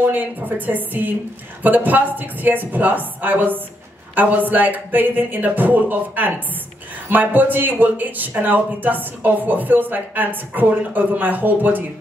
morning, Prophetess C. For the past six years plus, I was I was like bathing in a pool of ants. My body will itch and I'll be dusting off what feels like ants crawling over my whole body.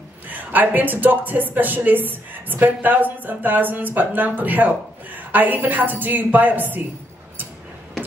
I've been to doctors, specialists, spent thousands and thousands, but none could help. I even had to do biopsy.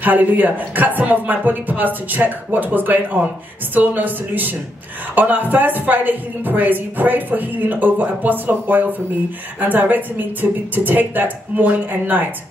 Hallelujah. Cut some of my body parts to check what was going on. Still no solution. On our first Friday healing prayers, you prayed for healing over a bottle of oil for me and directed me to, be, to take that morning and night.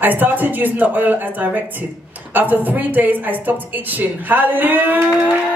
I started using the oil as directed. After three days, I stopped itching. Hallelujah.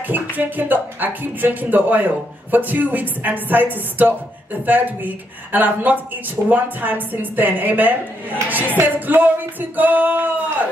I keep drinking the I keep drinking the oil for two weeks and decided to stop the third week, and I've not itched one time since then. Amen. She says, Glory to God.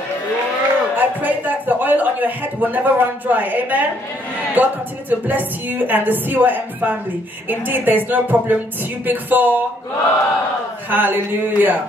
I pray that the oil on your head will never run dry. Amen. God continue to bless you and the CYM family. Indeed, there's no problem too big for God. Hallelujah.